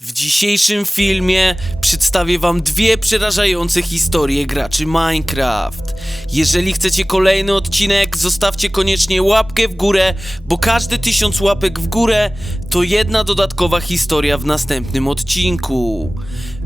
W dzisiejszym filmie przedstawię wam dwie przerażające historie graczy Minecraft. Jeżeli chcecie kolejny odcinek, zostawcie koniecznie łapkę w górę, bo każdy tysiąc łapek w górę to jedna dodatkowa historia w następnym odcinku.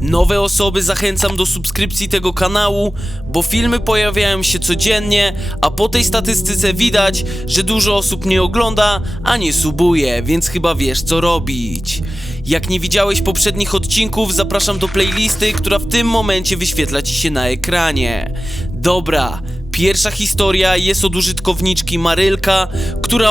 Nowe osoby zachęcam do subskrypcji tego kanału, bo filmy pojawiają się codziennie, a po tej statystyce widać, że dużo osób nie ogląda, a nie subuje, więc chyba wiesz co robić. Jak nie widziałeś poprzednich odcinków, zapraszam do playlisty, która w tym momencie wyświetla ci się na ekranie. Dobra, pierwsza historia jest od użytkowniczki Marylka, która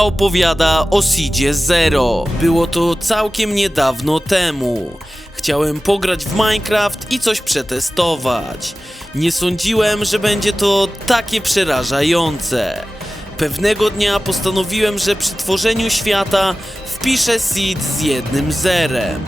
opowiada o Seedzie Zero. Było to całkiem niedawno temu. Chciałem pograć w Minecraft i coś przetestować. Nie sądziłem, że będzie to takie przerażające. Pewnego dnia postanowiłem, że przy tworzeniu świata wpiszę seed z jednym zerem.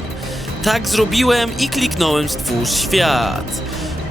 Tak zrobiłem i kliknąłem stwórz świat.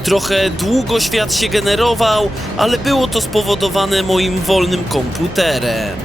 Trochę długo świat się generował, ale było to spowodowane moim wolnym komputerem.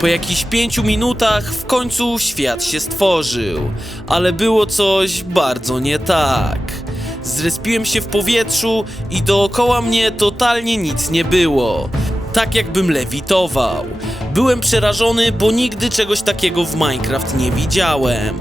Po jakichś pięciu minutach w końcu świat się stworzył, ale było coś bardzo nie tak. Zrespiłem się w powietrzu i dookoła mnie totalnie nic nie było. Tak jakbym lewitował. Byłem przerażony, bo nigdy czegoś takiego w Minecraft nie widziałem.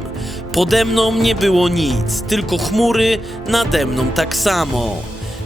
Pode mną nie było nic, tylko chmury, nade mną tak samo.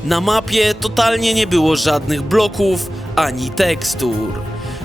Na mapie totalnie nie było żadnych bloków ani tekstur.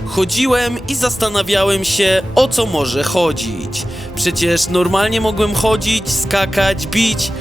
Chodziłem i zastanawiałem się, o co może chodzić. Przecież normalnie mogłem chodzić, skakać, bić,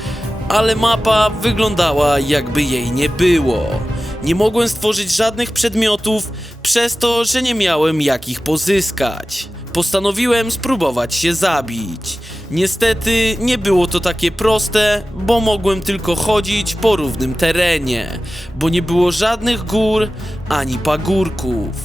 ale mapa wyglądała jakby jej nie było. Nie mogłem stworzyć żadnych przedmiotów, przez to, że nie miałem jak ich pozyskać. Postanowiłem spróbować się zabić. Niestety nie było to takie proste, bo mogłem tylko chodzić po równym terenie, bo nie było żadnych gór ani pagórków.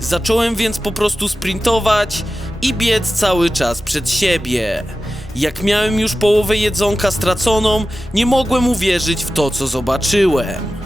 Zacząłem więc po prostu sprintować i biec cały czas przed siebie. Jak miałem już połowę jedzonka straconą, nie mogłem uwierzyć w to, co zobaczyłem.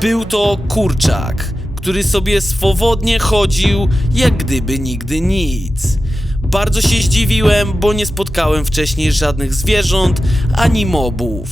Był to kurczak, który sobie swobodnie chodził, jak gdyby nigdy nic. Bardzo się zdziwiłem, bo nie spotkałem wcześniej żadnych zwierząt ani mobów.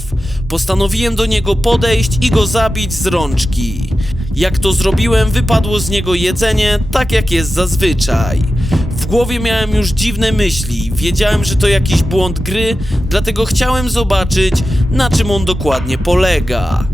Postanowiłem do niego podejść i go zabić z rączki. Jak to zrobiłem, wypadło z niego jedzenie, tak jak jest zazwyczaj. W głowie miałem już dziwne myśli, wiedziałem, że to jakiś błąd gry, dlatego chciałem zobaczyć, na czym on dokładnie polega.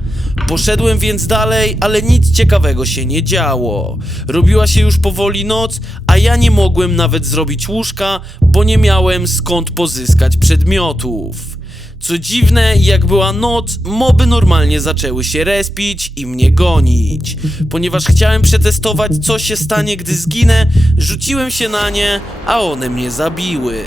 Poszedłem więc dalej, ale nic ciekawego się nie działo. Robiła się już powoli noc, a ja nie mogłem nawet zrobić łóżka, bo nie miałem skąd pozyskać przedmiotów. Co dziwne, jak była noc, moby normalnie zaczęły się respić i mnie gonić. Ponieważ chciałem przetestować, co się stanie, gdy zginę, rzuciłem się na nie, a one mnie zabiły.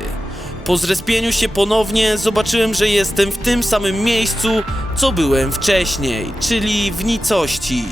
Po zrespieniu się ponownie zobaczyłem, że jestem w tym samym miejscu, co byłem wcześniej, czyli w nicości.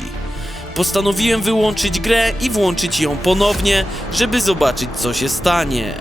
Postanowiłem wyłączyć grę i włączyć ją ponownie, żeby zobaczyć co się stanie.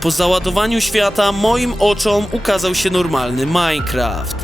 Po załadowaniu świata moim oczom ukazał się normalny Minecraft.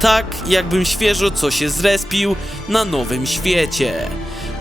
Tak jakbym świeżo co się zrespił na nowym świecie.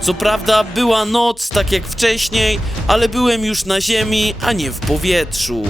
Co prawda była noc tak jak wcześniej, ale byłem już na ziemi, a nie w powietrzu.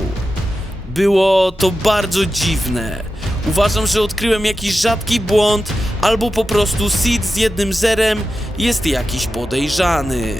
Było to bardzo dziwne. Uważam, że odkryłem jakiś rzadki błąd, albo po prostu seed z jednym zerem jest jakiś podejrzany.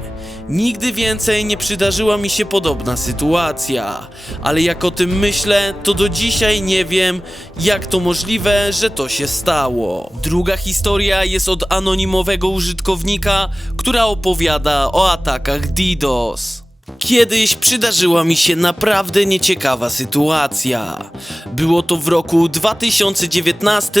Nigdy więcej nie przydarzyła mi się podobna sytuacja, ale jak o tym myślę, to do dzisiaj nie wiem, jak to możliwe, że to się stało. Druga historia jest od anonimowego użytkownika, która opowiada o atakach DDoS. Kiedyś przydarzyła mi się naprawdę nieciekawa sytuacja. Było to w roku 2019,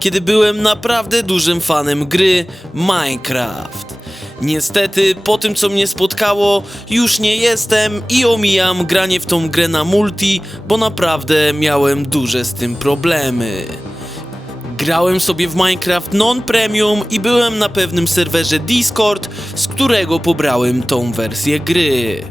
kiedy byłem naprawdę dużym fanem gry Minecraft. Niestety, po tym co mnie spotkało, już nie jestem i omijam granie w tą grę na multi, bo naprawdę miałem duże z tym problemy. Grałem sobie w Minecraft non-premium i byłem na pewnym serwerze Discord, z którego pobrałem tą wersję gry.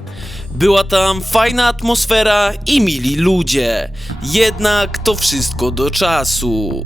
Była tam fajna atmosfera i mili ludzie, jednak to wszystko do czasu.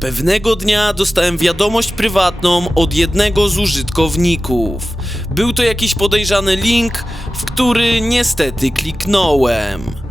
Pewnego dnia dostałem wiadomość prywatną od jednego z użytkowników. Był to jakiś podejrzany link, w który niestety kliknąłem.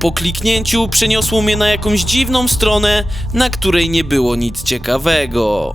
Po kliknięciu przeniosło mnie na jakąś dziwną stronę, na której nie było nic ciekawego.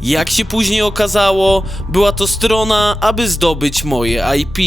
Jak się później okazało, była to strona, aby zdobyć moje IP.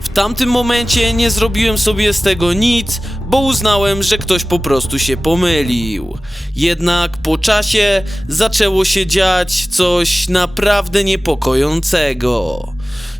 W tamtym momencie nie zrobiłem sobie z tego nic, bo uznałem, że ktoś po prostu się pomylił. Jednak po czasie zaczęło się dziać coś naprawdę niepokojącego.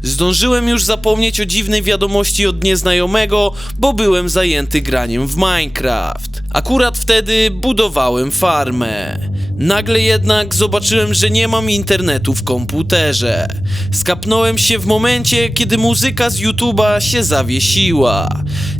Zdążyłem już zapomnieć o dziwnej wiadomości od nieznajomego, bo byłem zajęty graniem w Minecraft. Akurat wtedy budowałem farmę. Nagle jednak zobaczyłem, że nie mam internetu w komputerze. Skapnąłem się w momencie, kiedy muzyka z YouTube'a się zawiesiła.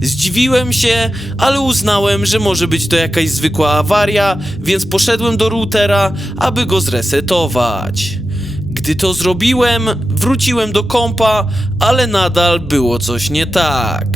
Zdziwiłem się, ale uznałem, że może być to jakaś zwykła awaria, więc poszedłem do routera, aby go zresetować. Gdy to zrobiłem, wróciłem do kompa, ale nadal było coś nie tak.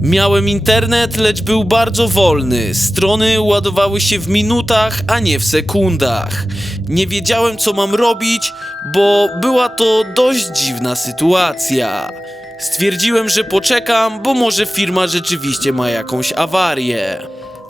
Miałem internet, lecz był bardzo wolny. Strony ładowały się w minutach, a nie w sekundach. Nie wiedziałem, co mam robić, bo była to dość dziwna sytuacja. Stwierdziłem, że poczekam, bo może firma rzeczywiście ma jakąś awarię.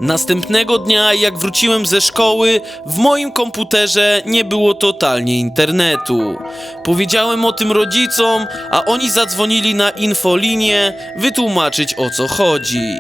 Następnego dnia, jak wróciłem ze szkoły, w moim komputerze nie było totalnie internetu. Powiedziałem o tym rodzicom, a oni zadzwonili na infolinię wytłumaczyć o co chodzi.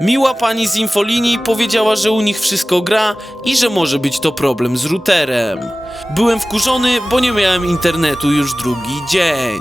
Miła pani z infolinii powiedziała, że u nich wszystko gra i że może być to problem z routerem. Byłem wkurzony, bo nie miałem internetu już drugi dzień.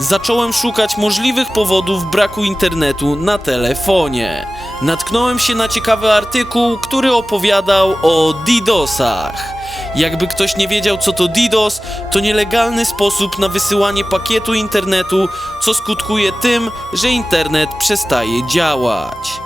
Zacząłem szukać możliwych powodów braku internetu na telefonie. Natknąłem się na ciekawy artykuł, który opowiadał o DDoSach. Jakby ktoś nie wiedział co to DDoS, to nielegalny sposób na wysyłanie pakietu internetu, co skutkuje tym, że internet przestaje działać.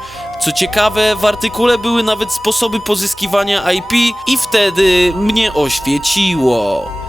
Co ciekawe, w artykule były nawet sposoby pozyskiwania IP i wtedy mnie oświeciło.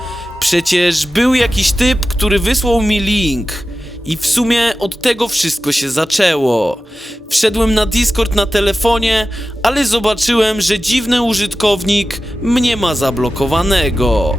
Przecież był jakiś typ, który wysłał mi link. I w sumie od tego wszystko się zaczęło. Wszedłem na Discord na telefonie, ale zobaczyłem, że dziwny użytkownik mnie ma zablokowanego.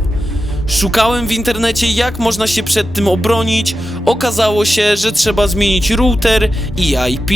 Szukałem w internecie, jak można się przed tym obronić. Okazało się, że trzeba zmienić router i IP.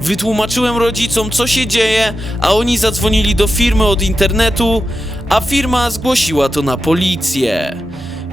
Wytłumaczyłem rodzicom, co się dzieje, a oni zadzwonili do firmy od internetu, a firma zgłosiła to na policję.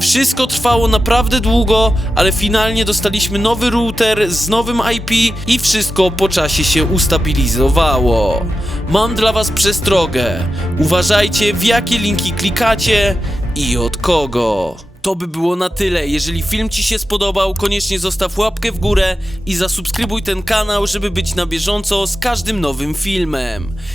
Wszystko trwało naprawdę długo, ale finalnie dostaliśmy nowy router z nowym IP i wszystko po czasie się ustabilizowało. Mam dla Was przestrogę. Uważajcie, w jakie linki klikacie i od kogo. To by było na tyle. Jeżeli film Ci się spodobał, koniecznie zostaw łapkę w górę i zasubskrybuj ten kanał, żeby być na bieżąco z każdym nowym filmem.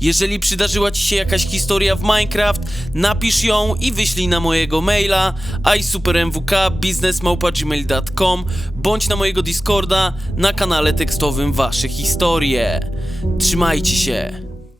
Jeżeli przydarzyła Ci się jakaś historia w Minecraft, napisz ją i wyślij na mojego maila isupermwk.biznesmałpa.gmail.com bądź na mojego Discorda na kanale tekstowym Wasze historie. Trzymajcie się.